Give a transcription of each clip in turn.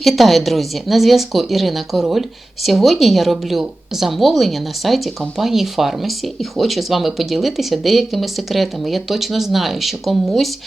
Вітаю, друзі! На зв'язку Ірина Король. Сьогодні я роблю замовлення на сайті компанії Pharmacy і хочу з вами поділитися деякими секретами. Я точно знаю, що комусь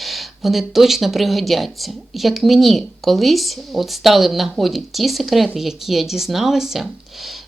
вони точно пригодяться. Як мені колись от стали в нагоді ті секрети, які я дізналася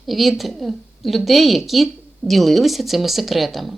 від е, людей, які ділилися цими секретами.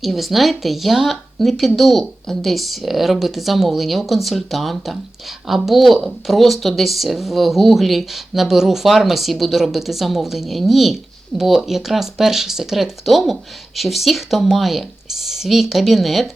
І ви знаєте, я не піду десь робити замовлення у консультанта, або просто десь в Гуглі наберу фармасі і буду робити замовлення. Ні. Бо якраз перший секрет в тому, що всі, хто має свій кабінет,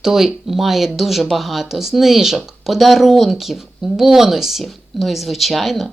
той має дуже багато знижок, подарунків, бонусів, ну і, звичайно,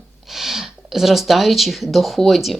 зростаючих доходів.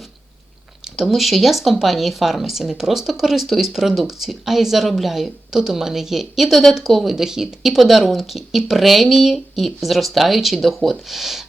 Тому що я з компанії Фармасі не просто користуюсь продукцією, а й заробляю. Тут у мене є і додатковий дохід, і подарунки, і премії, і зростаючий доход.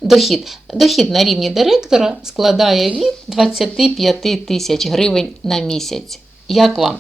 Дохід Дохід на рівні директора складає від 25 тисяч гривень на місяць. Як вам?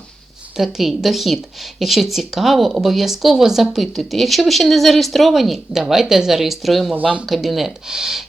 Такий дохід. Якщо цікаво, обов'язково запитуйте. Якщо ви ще не зареєстровані, давайте зареєструємо вам кабінет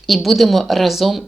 і будемо разом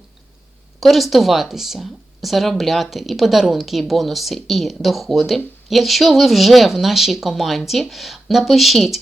користуватися заробляти і подарунки, і бонуси, і доходи. Якщо ви вже в нашій команді, напишіть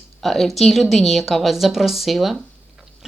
тій людині, яка вас запросила.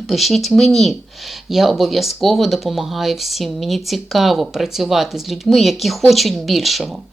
Пишіть мені, я обов'язково допомагаю всім. Мені цікаво працювати з людьми, які хочуть більшого.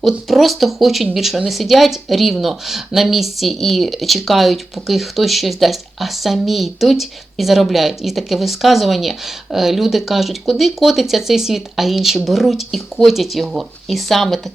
От просто хочуть більше, не сидять рівно на місці і чекають, поки хтось щось дасть, а самі йдуть і заробляють. І таке висказування е, люди кажуть, куди котиться цей світ, а інші беруть і котять його. І саме так,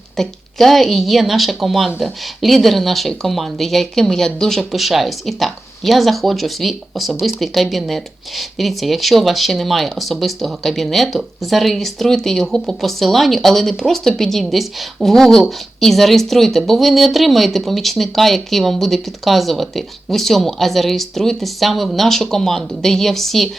така і є наша команда, лідери нашої команди, якими я дуже пишаюсь. І так. Я заходжу в свій особистий кабінет. Дивіться, якщо у вас ще немає особистого кабінету, зареєструйте його по посиланню, але не просто підіть десь в Google і зареєструйте, бо ви не отримаєте помічника, який вам буде підказувати в усьому, а зареєструйте саме в нашу команду, де є всі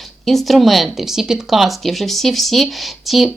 інструменти, всі підказки, вже всі-всі ті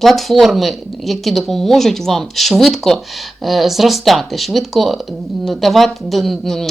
платформи, які допоможуть вам швидко е, зростати, швидко давати,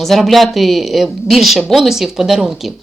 заробляти е, більше бонусів, подарунків.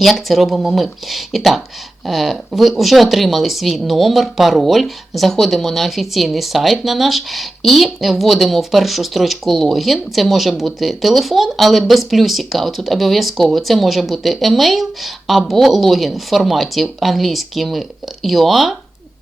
Як це робимо ми? І так, е, ви вже отримали свій номер, пароль, заходимо на офіційний сайт на наш і вводимо в першу строчку логін. Це може бути телефон, але без плюсика. Тут обов'язково це може бути емейл або логін в форматі англійськими UA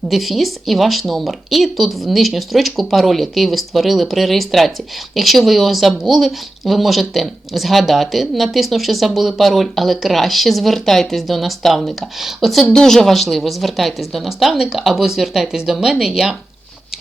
дефіс і ваш номер. І тут в нижню строчку пароль, який ви створили при реєстрації. Якщо ви його забули, ви можете згадати, натиснувши забули пароль, але краще звертайтесь до наставника. Оце дуже важливо. Звертайтесь до наставника або звертайтесь до мене. я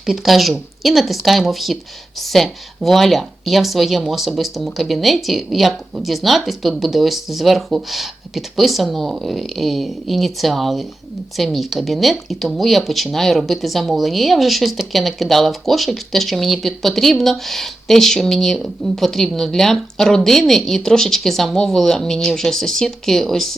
Підкажу. І натискаємо вхід. Все, вуаля! Я в своєму особистому кабінеті. Як дізнатись, тут буде ось зверху підписано е, ініціали. Це мій кабінет, і тому я починаю робити замовлення. Я вже щось таке накидала в кошик, те, що мені потрібно, те, що мені потрібно для родини, і трошечки замовила мені вже сусідки, ось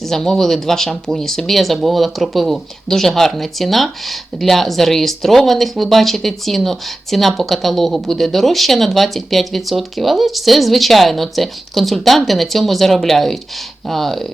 замовили два шампуні. Собі я замовила кропиву. Дуже гарна ціна для зареєстрованих, ви бачите ціну. Ціна по каталогу буде дорожча на 25%, але це, звичайно, це консультанти на цьому заробляють.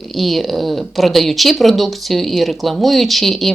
І е, продаючи продукцію, і рекламуючи, і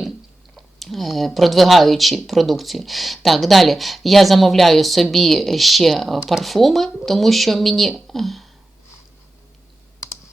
продвигаючи продукцію. Так, далі я замовляю собі ще парфуми, тому що мені.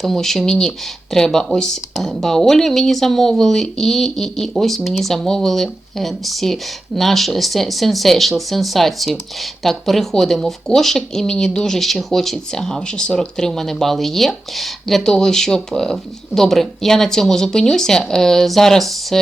Тому що мені треба ось е, баолі мені замовили, і і, і ось мені замовили Е, наш сенсейшл, сенсацію. Так, переходимо в кошик, і мені дуже ще хочеться, ага, вже 43 в мене бали є. Для того, щоб. Е, добре, я на цьому зупинюся. Е, зараз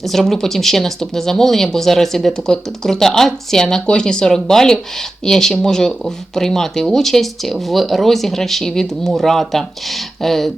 зроблю потім ще наступне замовлення, бо зараз іде така крута акція на кожні 40 балів. Я ще можу приймати участь в розіграші від Мурата.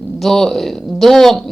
До, до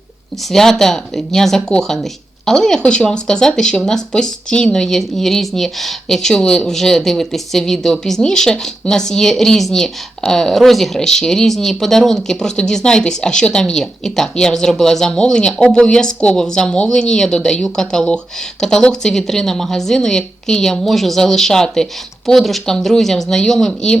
Свята Дня Закоханих. Але я хочу вам сказати, що в нас постійно є і різні, якщо ви вже дивитесь це відео пізніше, у нас є різні е, розіграші, різні подарунки. Просто дізнайтесь, а що там є. І так, я зробила замовлення. Обов'язково в замовленні я додаю каталог. Каталог це вітрина магазину, який я можу залишати подружкам, друзям, знайомим і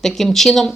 таким чином.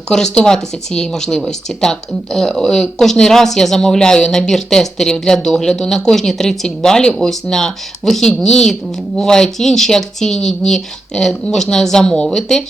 Користуватися цією можливості. Так, е, е, кожний раз я замовляю набір тестерів для догляду на кожні 30 балів. Ось на вихідні, бувають інші акційні дні, е, можна замовити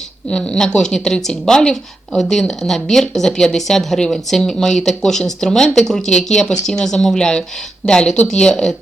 на кожні 30 балів один набір за 50 гривень. Це мої також інструменти круті, які я постійно замовляю. Далі тут є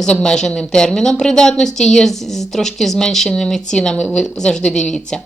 з обмеженим терміном придатності, є з трошки зменшеними цінами, ви завжди дивіться.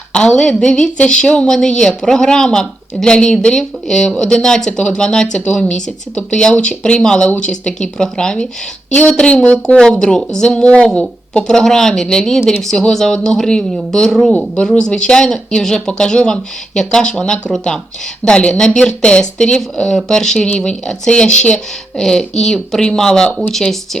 Але дивіться, що в мене є. Програма для лідерів 11-12 місяця. Тобто я приймала участь в такій програмі і отримую ковдру зимову по програмі для лідерів всього за 1 гривню. Беру, беру, звичайно, і вже покажу вам, яка ж вона крута. Далі набір тестерів, е, перший рівень. Це я ще е, і приймала участь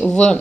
в.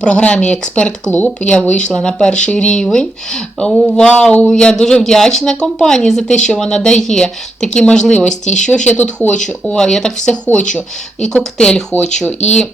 Програмі Експерт Клуб я вийшла на перший рівень. Вау! Я дуже вдячна компанії за те, що вона дає такі можливості. І що ж я тут хочу? О, я так все хочу. І коктейль хочу, і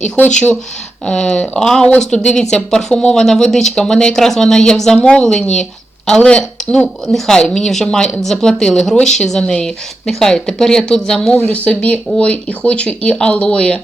і хочу. Е, а ось тут дивіться, парфумована водичка. У мене якраз вона є в замовленні. Але ну, нехай мені вже заплатили гроші за неї. Нехай тепер я тут замовлю собі ой, і хочу і алоє.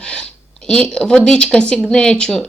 І водичка Сігнечу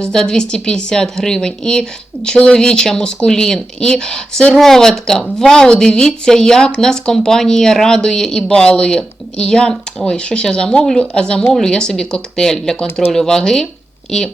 за 250 гривень, і чоловіча мускулін, і сироватка. Вау, дивіться, як нас компанія радує і балує. І я, ой, що ще замовлю? А замовлю я собі коктейль для контролю ваги. і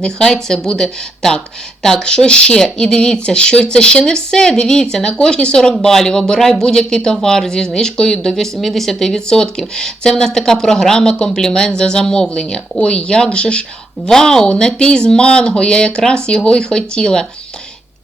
Нехай це буде так. Так, що ще? І дивіться, що це ще не все. Дивіться, на кожні 40 балів обирай будь-який товар зі знижкою до 80%. Це в нас така програма комплімент за замовлення. Ой, як же ж! Вау! Напій з манго! Я якраз його і хотіла.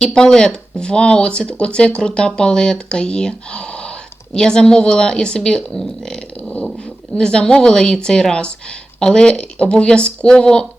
І палет. Вау, оце, оце крута палетка є. Я замовила, я собі не замовила її цей раз, але обов'язково.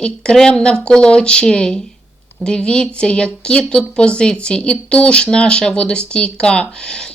І крем навколо очей. Дивіться, які тут позиції. І туш наша водостійка.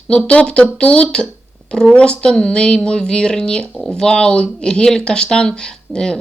Ну, тобто тут просто неймовірні. Вау, гель каштан е,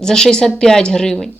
за 65 гривень.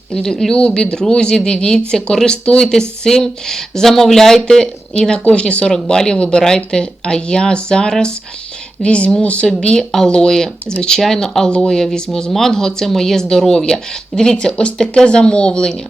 Любі, друзі, дивіться, користуйтесь цим, замовляйте і на кожні 40 балів вибирайте. А я зараз візьму собі алоє. Звичайно, алоє візьму з манго, це моє здоров'я. Дивіться, ось таке замовлення.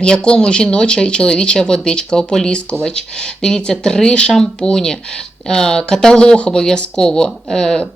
В якому жіноча і чоловіча водичка, ополіскувач. Дивіться, три шампуні, е, каталог обов'язково, е,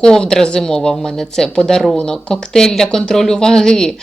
ковдра зимова в мене це подарунок, коктейль для контролю ваги,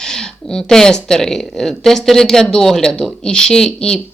тестери, е, тестери для догляду, і ще і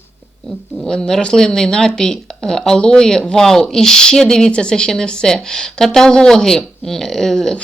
рослинний напій, алоє, вау. І ще дивіться, це ще не все. Каталоги.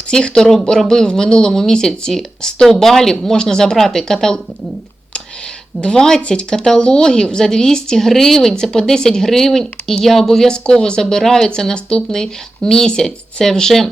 Ті, хто робив в минулому місяці 100 балів, можна забрати. 20 каталогів за 200 гривень, це по 10 гривень, і я обов'язково забираю це наступний місяць. Це вже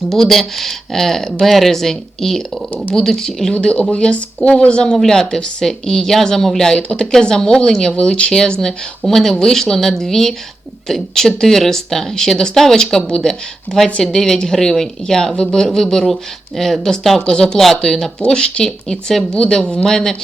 Буде е, березень, і будуть люди обов'язково замовляти все. І я замовляю. Отаке замовлення величезне. У мене вийшло на 2400. Ще доставочка буде 29 гривень. Я виберу е, доставку з оплатою на пошті, і це буде в мене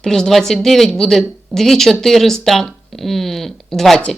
плюс 29 буде 2420.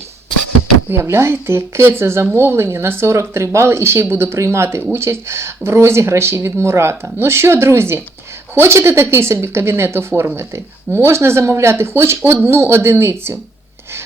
Уявляєте, яке це замовлення на 43 бали і ще й буду приймати участь в розіграші від Мурата. Ну що, друзі, хочете такий собі кабінет оформити? Можна замовляти хоч одну одиницю.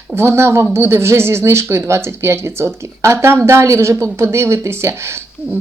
Вона вам буде вже зі знижкою 25%. А там далі вже подивитеся,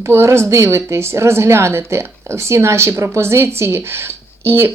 роздивитесь, розглянете всі наші пропозиції. І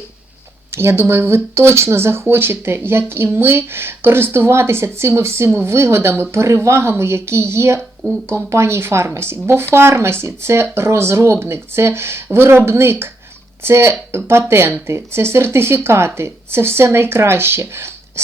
я думаю, ви точно захочете, як і ми, користуватися цими всіми вигодами, перевагами, які є у компанії Фармасі. Бо Фармасі це розробник, це виробник, це патенти, це сертифікати, це все найкраще.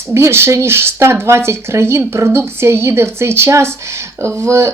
Більше ніж 120 країн продукція їде в цей час в,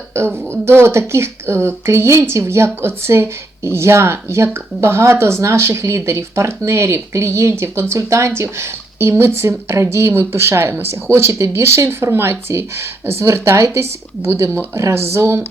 до таких е, клієнтів, як оце я, як багато з наших лідерів, партнерів, клієнтів, консультантів. І ми цим радіємо і пишаємося. Хочете більше інформації? Звертайтесь, будемо разом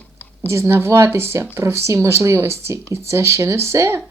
дізнаватися про всі можливості. І це ще не все.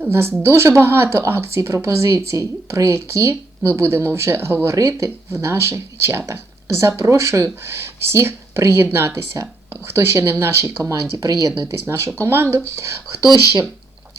У нас дуже багато акцій, пропозицій, про які ми будемо вже говорити в наших чатах. Запрошую всіх приєднатися. Хто ще не в нашій команді, приєднуйтесь в нашу команду. Хто ще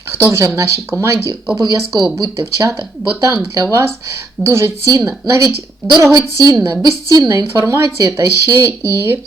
Хто вже в нашій команді, обов'язково будьте в чатах, бо там для вас дуже цінна, навіть дорогоцінна, безцінна інформація та ще і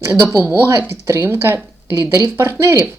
допомога, підтримка лідерів-партнерів.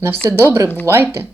На все добре, бувайте!